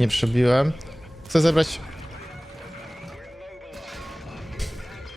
Nie przebiłem. Chcę zebrać...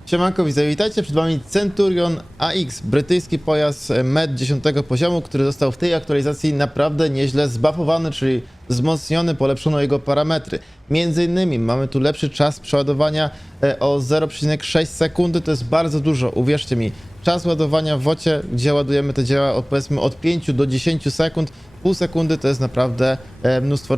Siemanko, widzę, witajcie przed wami Centurion AX, brytyjski pojazd MED 10 poziomu, który został w tej aktualizacji naprawdę nieźle zbafowany, czyli wzmocniony, polepszono jego parametry. Między innymi mamy tu lepszy czas przeładowania e, o 0,6 sekundy, to jest bardzo dużo, uwierzcie mi. Czas ładowania w wocie, gdzie ładujemy te dzieła od, powiedzmy od 5 do 10 sekund, pół sekundy to jest naprawdę e, mnóstwo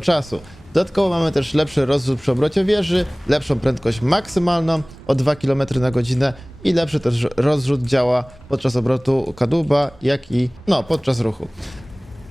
czasu. Dodatkowo mamy też lepszy rozrzut przy obrocie wieży, lepszą prędkość maksymalną o 2 km na godzinę i lepszy też rozrzut działa podczas obrotu kadłuba, jak i no, podczas ruchu.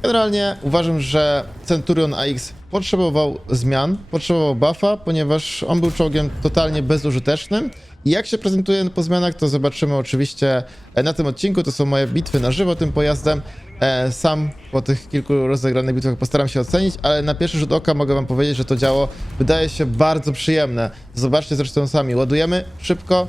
Generalnie uważam, że Centurion AX potrzebował zmian, potrzebował buffa, ponieważ on był czołgiem totalnie bezużytecznym. I jak się prezentuje po zmianach, to zobaczymy oczywiście e, na tym odcinku. To są moje bitwy na żywo tym pojazdem. E, Sam po tych kilku rozegranych bitwach postaram się ocenić, ale na pierwszy rzut oka mogę wam powiedzieć, że to działo wydaje się bardzo przyjemne. Zobaczcie zresztą sami. Ładujemy szybko,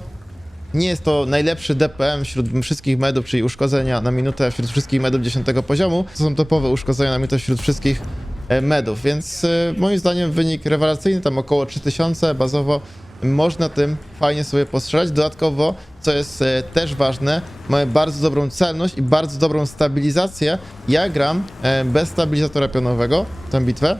nie jest to najlepszy DPM wśród wszystkich medów, czyli uszkodzenia na minutę wśród wszystkich medów 10 poziomu. To są topowe uszkodzenia na minutę wśród wszystkich e, medów, więc e, moim zdaniem wynik rewelacyjny, tam około 3000 bazowo. Można tym fajnie sobie postrzelać. Dodatkowo, co jest e, też ważne, mamy bardzo dobrą celność i bardzo dobrą stabilizację. Ja gram bez stabilizatora pionowego tę bitwę.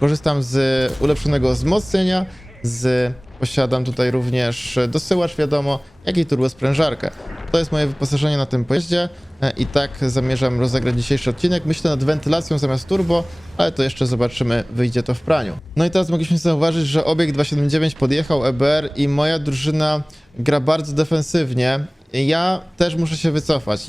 Korzystam z ulepszonego wzmocnienia, z posiadam tutaj również dosyłacz, wiadomo, jak i turbosprężarkę. To jest moje wyposażenie na tym pojeździe e, i tak zamierzam rozegrać dzisiejszy odcinek. Myślę nad wentylacją zamiast turbo, ale to jeszcze zobaczymy, wyjdzie to w praniu. No i teraz mogliśmy zauważyć, że obiekt 279 podjechał EBR i moja drużyna gra bardzo defensywnie. Ja też muszę się wycofać.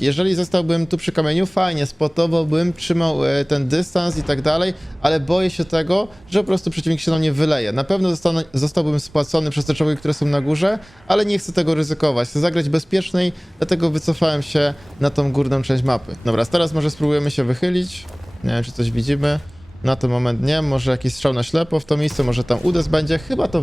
Jeżeli zostałbym tu przy kamieniu, fajnie, spotowałbym, trzymał e, ten dystans i tak dalej, ale boję się tego, że po prostu przeciwnik się na mnie wyleje. Na pewno zostanę, zostałbym spłacony przez te czołgi, które są na górze, ale nie chcę tego ryzykować. Chcę zagrać bezpieczniej, dlatego wycofałem się na tą górną część mapy. Dobra, teraz może spróbujemy się wychylić. Nie wiem, czy coś widzimy. Na ten moment nie, może jakiś strzał na ślepo w to miejsce, może tam udes będzie. Chyba to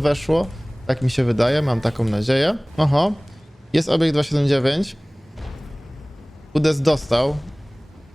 weszło, tak mi się wydaje, mam taką nadzieję. Oho, jest obiekt 279. Udes dostał.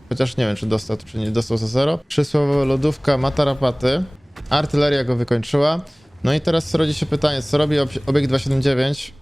Chociaż nie wiem, czy dostał, czy nie dostał za zero. Przysłowiowa lodówka ma tarapaty. Artyleria go wykończyła. No i teraz rodzi się pytanie, co robi ob- obiekt 279?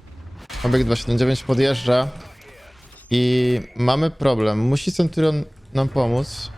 Obiekt 279 podjeżdża. I mamy problem. Musi Centurion nam pomóc.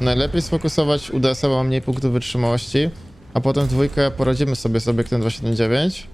Najlepiej sfokusować UDS-a, bo ma mniej punktów wytrzymałości. A potem dwójkę poradzimy sobie z obiektem 279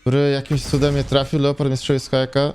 który jakimś cudem mnie trafił. Leopard mnie strzelił z kajaka.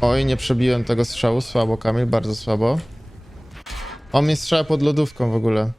Oj, nie przebiłem tego strzału. Słabo, Kamil, bardzo słabo. On mnie strzela pod lodówką w ogóle.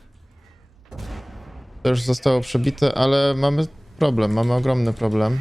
To już zostało przebite, ale mamy problem, mamy ogromny problem.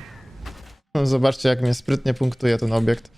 Zobaczcie, jak mnie sprytnie punktuje ten obiekt.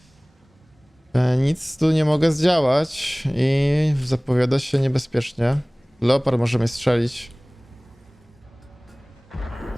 E, nic tu nie mogę zdziałać i zapowiada się niebezpiecznie. Leopard może mnie strzelić.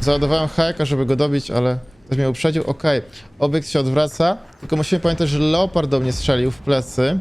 Załadowałem hajka, żeby go dobić, ale ktoś mnie uprzedził. Okej, obiekt się odwraca, tylko musimy pamiętać, że Leopard do mnie strzelił w plecy.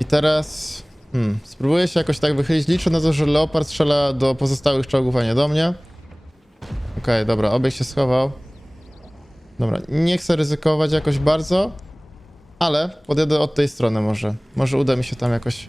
I teraz... Hmm, spróbuję się jakoś tak wychylić. Liczę na to, że Leopard strzela do pozostałych czołgów, a nie do mnie. Okej, dobra, obiekt się schował. Dobra, nie chcę ryzykować jakoś bardzo, ale podjadę od tej strony może. Może uda mi się tam jakoś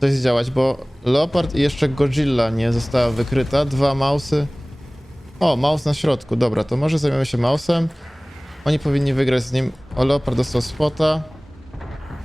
coś zdziałać, bo Leopard i jeszcze Godzilla nie została wykryta. Dwa mausy. O, maus na środku. Dobra, to może zajmiemy się mausem. Oni powinni wygrać z nim. O, Leopard dostał spota.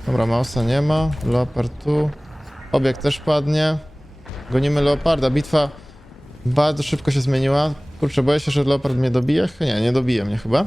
Dobra, mausa nie ma. Leopard tu. Obiekt też padnie. Gonimy Leoparda. Bitwa bardzo szybko się zmieniła. Kurczę, boję się, że Leopard mnie dobije. Nie, nie dobije mnie chyba.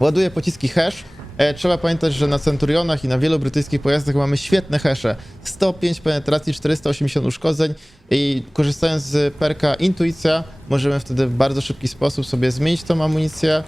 Ładuję pociski hash. E, trzeba pamiętać, że na Centurionach i na wielu brytyjskich pojazdach mamy świetne hesze. 105 penetracji, 480 uszkodzeń i korzystając z perka Intuicja możemy wtedy w bardzo szybki sposób sobie zmienić tą amunicję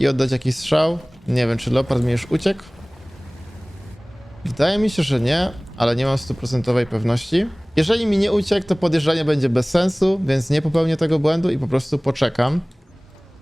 i oddać jakiś strzał. Nie wiem, czy Leopard mi już uciekł. Wydaje mi się, że nie, ale nie mam stuprocentowej pewności. Jeżeli mi nie uciekł, to podjeżdżanie będzie bez sensu, więc nie popełnię tego błędu i po prostu poczekam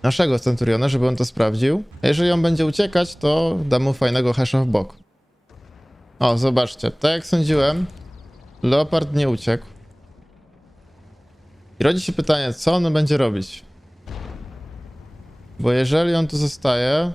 naszego Centuriona, żeby on to sprawdził. A jeżeli on będzie uciekać, to dam mu fajnego hasza w bok. O, zobaczcie, tak jak sądziłem, Leopard nie uciekł. I rodzi się pytanie, co on będzie robić? Bo jeżeli on tu zostaje...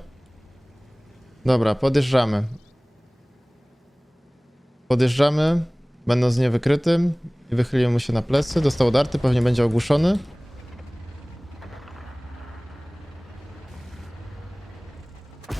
Dobra, podjeżdżamy. Podjeżdżamy, będąc niewykrytym. i wychylił mu się na plecy. Dostał darty, pewnie będzie ogłuszony.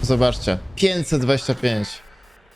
Zobaczcie, 525.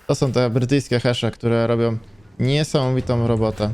To są te brytyjskie hesze, które robią niesamowitą robotę.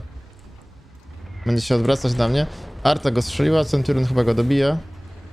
Będzie się odwracać na mnie. Arta go strzeliła, Centurion chyba go dobija.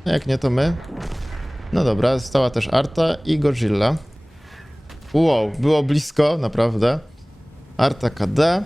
Jak nie, to my. No dobra, została też Arta i Godzilla. Wow, było blisko, naprawdę. Arta KD.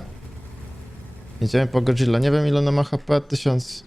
Jedziemy po Godzilla. Nie wiem ile ona ma HP, 1000.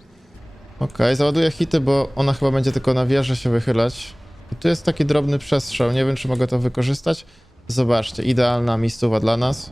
Okej, załaduję hity, bo ona chyba będzie tylko na wieżę się wychylać. I tu jest taki drobny przestrzał, nie wiem czy mogę to wykorzystać. Zobaczcie, idealna miejscowa dla nas.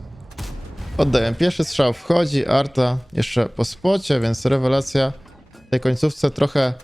Oddaję. Pierwszy strzał wchodzi, Arta jeszcze po spocie, więc rewelacja. W tej końcówce trochę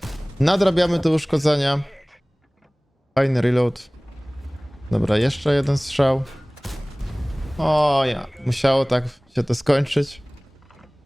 nadrabiamy te uszkodzenia. Fajny reload. Dobra, jeszcze jeden strzał. O ja, musiało tak się to skończyć.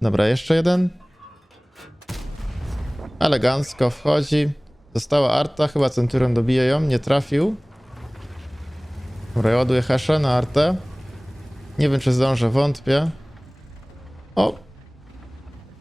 Dobra, jeszcze jeden. Elegancko wchodzi. Została Arta, chyba Centurion dobije ją, nie trafił. Dobra, ładuję heszę na Artę. Nie wiem, czy zdążę, wątpię. O!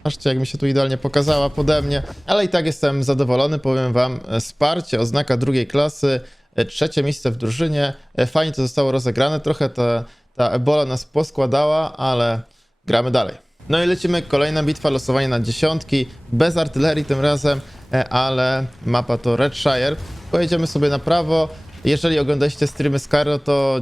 Patrzcie, jak mi się tu idealnie pokazała pode mnie. Ale i tak jestem zadowolony, powiem wam. E, Wsparcie, oznaka drugiej klasy, e, trzecie miejsce w drużynie. E, Fajnie to zostało rozegrane, trochę ta, ta ebola nas poskładała, ale gramy dalej. No i lecimy, kolejna bitwa, losowanie na dziesiątki, bez artylerii tym razem, ale mapa to Redshire. Pojedziemy sobie na prawo. Jeżeli oglądaliście streamy z Karo, to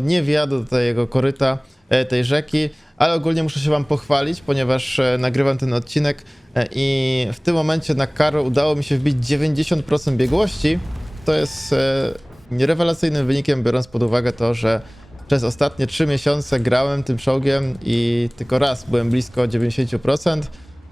nie wjadę do tego koryta e, tej rzeki, ale ogólnie muszę się wam pochwalić, ponieważ e, nagrywam ten odcinek e, i w tym momencie na Karo udało mi się wbić 90% biegłości. To jest e, rewelacyjnym wynikiem, biorąc pod uwagę to, że przez ostatnie 3 miesiące grałem tym czołgiem i tylko raz byłem blisko 90%,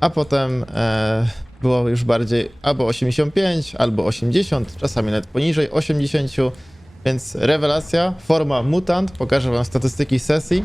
a potem e, było już bardziej albo 85, albo 80, czasami nawet poniżej 80, więc rewelacja, forma mutant, pokażę wam statystyki sesji.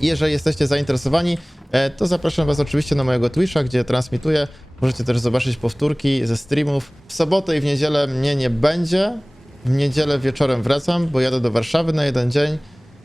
Jeżeli jesteście zainteresowani, e, to zapraszam Was oczywiście na mojego Twitcha, gdzie transmituję. Możecie też zobaczyć powtórki ze streamów. W sobotę i w niedzielę mnie nie będzie. W niedzielę wieczorem wracam, bo jadę do Warszawy na jeden dzień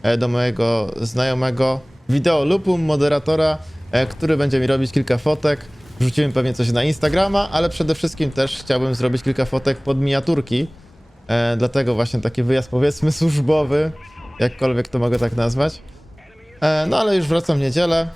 e, do mojego znajomego wideolupum, moderatora, e, który będzie mi robić kilka fotek. Wrzuciłem pewnie coś na Instagrama, ale przede wszystkim też chciałbym zrobić kilka fotek pod miniaturki. E, dlatego właśnie taki wyjazd powiedzmy służbowy, jakkolwiek to mogę tak nazwać. E, no ale już wracam w niedzielę.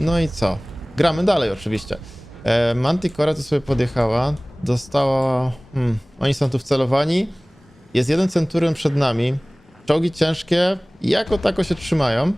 No i co? Gramy dalej oczywiście. E, Manticora tu sobie podjechała. Dostała... Hmm, oni są tu wcelowani. Jest jeden Centurion przed nami. Czołgi ciężkie. Jako tako się trzymają.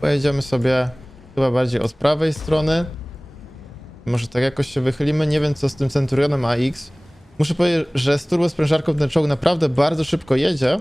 Pojedziemy sobie chyba bardziej od prawej strony. Może tak jakoś się wychylimy. Nie wiem co z tym Centurionem AX. Muszę powiedzieć, że z turbosprężarką ten czołg naprawdę bardzo szybko jedzie.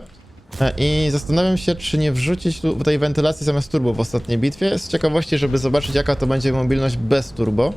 E, I zastanawiam się, czy nie wrzucić tu tej wentylacji zamiast turbo w ostatniej bitwie, z ciekawości, żeby zobaczyć, jaka to będzie mobilność bez turbo.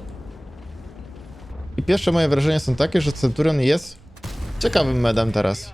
I pierwsze moje wrażenia są takie, że Centurion jest ciekawym medem teraz.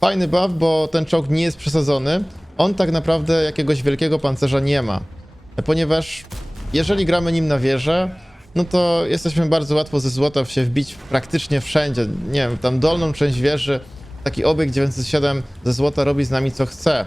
Fajny buff, bo ten czołg nie jest przesadzony. On tak naprawdę jakiegoś wielkiego pancerza nie ma. Ponieważ jeżeli gramy nim na wieżę, no to jesteśmy bardzo łatwo ze złota się wbić praktycznie wszędzie. Nie wiem, tam dolną część wieży, taki obiekt 907 ze złota robi z nami co chce.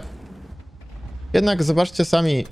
Jednak zobaczcie sami,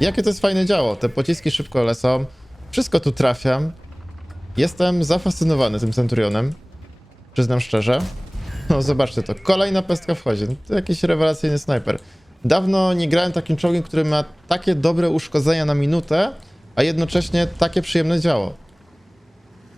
jakie to jest fajne działo. Te pociski szybko lecą, wszystko tu trafiam. Jestem zafascynowany tym Centurionem, przyznam szczerze. No zobaczcie to, kolejna pestka wchodzi. To jakiś rewelacyjny snajper. Dawno nie grałem takim czołgiem, który ma takie dobre uszkodzenia na minutę, a jednocześnie takie przyjemne działo.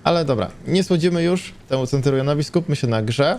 Ale dobra, nie słodzimy już temu Centurionowi, skupmy się na grze.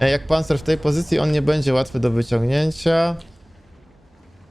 E, Jak pancer w tej pozycji, on nie będzie łatwy do wyciągnięcia.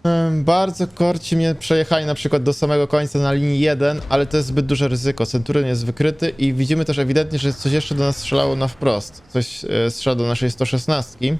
Em, Bardzo korci mnie przejechanie na przykład do samego końca na linii 1, ale to jest zbyt duże ryzyko. Centurion jest wykryty i widzimy też ewidentnie, że coś jeszcze do nas strzelało na wprost. Coś e, strzela do naszej 116.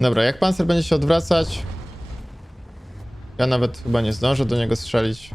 Dobra, jak pancer będzie się odwracać... Ja nawet chyba nie zdążę do niego strzelić.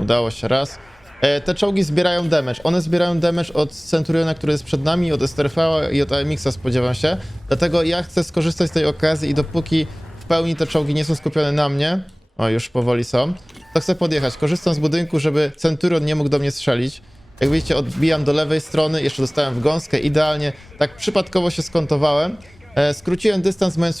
Udało się raz. E, te czołgi zbierają damage. One zbierają damage od Centuriona, który jest przed nami, od STRV i od AMX-a spodziewam się. Dlatego ja chcę skorzystać z tej okazji i dopóki w pełni te czołgi nie są skupione na mnie, o już powoli są, to chcę podjechać. Korzystam z budynku, żeby Centurion nie mógł do mnie strzelić. Jak widzicie, odbijam do lewej strony, jeszcze dostałem w gąskę, idealnie. Tak przypadkowo się skontowałem. E, skróciłem dystans, mając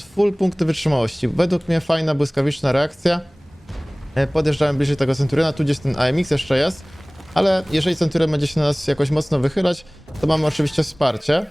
full punkty wytrzymałości. Według mnie fajna, błyskawiczna reakcja. E, Podjeżdżamy bliżej tego Centuriona, tu gdzieś ten AMX jeszcze jest, ale jeżeli Centurion będzie się na nas jakoś mocno wychylać, to mamy oczywiście wsparcie.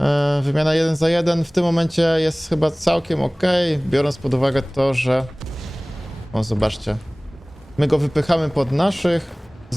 E, Wymiana 1 za 1 w tym momencie jest chyba całkiem ok, biorąc pod uwagę to, że... O, zobaczcie. My go wypychamy pod naszych,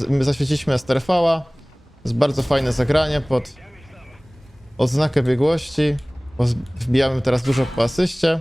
my zaświeciliśmy STRV-a, jest bardzo fajne zagranie pod odznakę biegłości. Wbijamy teraz dużo po asyście.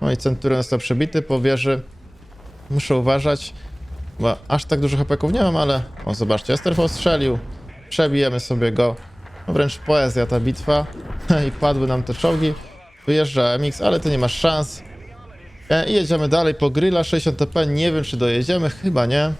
No i Centurion został przebity po wieży. Muszę uważać, bo aż tak dużo hapeków nie mam, ale... O, zobaczcie, STRV strzelił. Przebijemy sobie go. No wręcz poezja ta bitwa. I padły nam te czołgi. Wyjeżdża MX, ale to nie ma szans. E, I jedziemy dalej po grilla 60 TP. Nie wiem, czy dojedziemy. Chyba nie.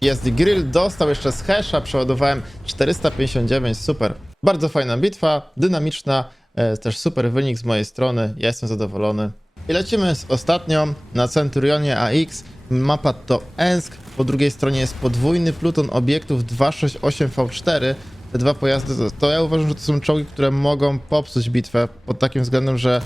Jest grill, dostał jeszcze z hasha, przeładowałem 459, super. Bardzo fajna bitwa, dynamiczna, e, też super wynik z mojej strony, ja jestem zadowolony. I lecimy z ostatnią na Centurionie AX, mapa to Ensk, po drugiej stronie jest podwójny pluton obiektów 268V4, te dwa pojazdy, to, ja uważam, że to są czołgi, które mogą popsuć bitwę, pod takim względem, że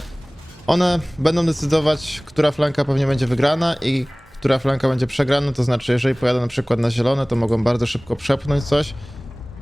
one będą decydować, która flanka pewnie będzie wygrana i która flanka będzie przegrana, to znaczy jeżeli pojadą na przykład na zielone, to mogą bardzo szybko przepchnąć coś.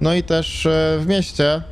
No i też e, w mieście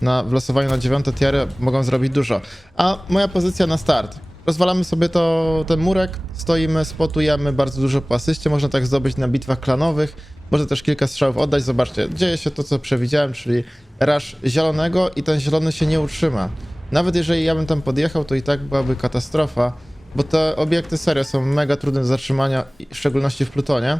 na, w losowaniu na dziewiąte tiary mogą zrobić dużo. A moja pozycja na start. Rozwalamy sobie to, ten murek, stoimy, spotujemy bardzo dużo po asyście, można tak zdobyć na bitwach klanowych, można też kilka strzałów oddać, zobaczcie, dzieje się to, co przewidziałem, czyli rasz zielonego i ten zielony się nie utrzyma. Nawet jeżeli ja bym tam podjechał, to i tak byłaby katastrofa, bo te obiekty serio są mega trudne do zatrzymania, w szczególności w Plutonie.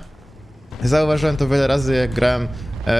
Zauważyłem to wiele razy, jak grałem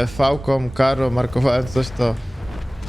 fałką, karo, markowałem coś, to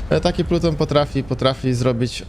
e, taki Pluton potrafi, potrafi zrobić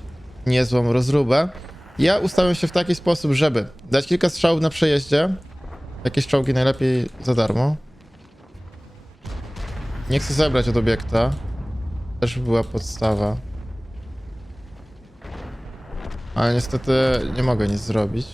niezłą rozróbę. Ja ustawiam się w taki sposób, żeby dać kilka strzałów na przejeździe, jakieś czołgi najlepiej za darmo. Nie chcę zebrać od obiekta, też była podstawa. Ale niestety nie mogę nic zrobić.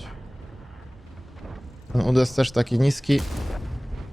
Ten udes też taki niski.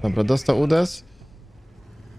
Dobra, dostał udes.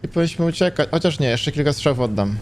I powinniśmy uciekać. Chociaż nie, jeszcze kilka strzałów oddam.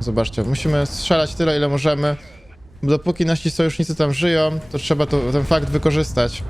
Zobaczcie, musimy strzelać tyle, ile możemy. Dopóki nasi sojusznicy tam żyją, to trzeba to, ten fakt wykorzystać.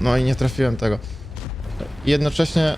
No i nie trafiłem tego. Jednocześnie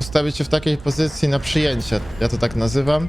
ustawić się w takiej pozycji na przyjęcie, ja to tak nazywam.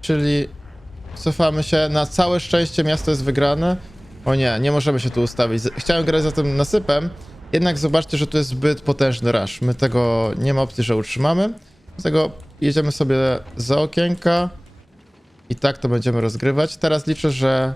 Czyli cofamy się, na całe szczęście miasto jest wygrane. O nie, nie możemy się tu ustawić. Chciałem grać za tym nasypem, jednak zobaczcie, że tu jest zbyt potężny rush. My tego nie ma opcji, że utrzymamy. Dlatego jedziemy sobie za okienka i tak to będziemy rozgrywać. Teraz liczę, że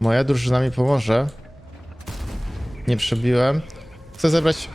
moja drużyna mi pomoże. Nie przebiłem. Chcę zebrać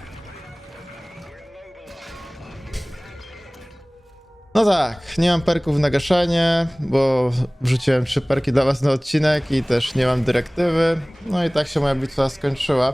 No tak, nie mam perków na gaszenie, bo wrzuciłem trzy perki dla was na odcinek i też nie mam dyrektywy. No i tak się moja bitwa skończyła.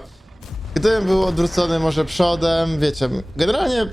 Gdybym był odwrócony może przodem, wiecie, generalnie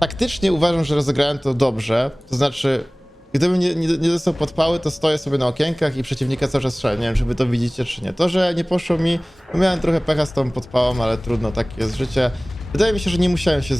taktycznie uważam, że rozegrałem to dobrze. To znaczy, gdybym nie, nie, nie dostał podpały, to stoję sobie na okienkach i przeciwnika cały czas strzela. Nie wiem, czy wy to widzicie, czy nie. To, że nie poszło mi, miałem trochę pecha z tą podpałą, ale trudno, takie jest życie. Wydaje mi się, że nie musiałem się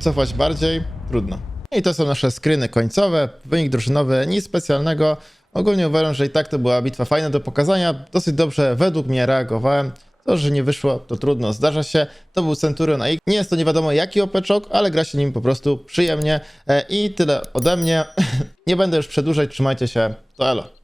cofać bardziej. Trudno. I to są nasze skryny końcowe, wynik drużynowy, nic specjalnego. Ogólnie uważam, że i tak to była bitwa fajna do pokazania. Dosyć dobrze według mnie reagowałem. To, że nie wyszło, to trudno, zdarza się. To był Centurion AX. Nie jest to nie wiadomo jaki opeczok, ale gra się nim po prostu przyjemnie. E, I tyle ode mnie. nie będę już przedłużać, trzymajcie się. To elo.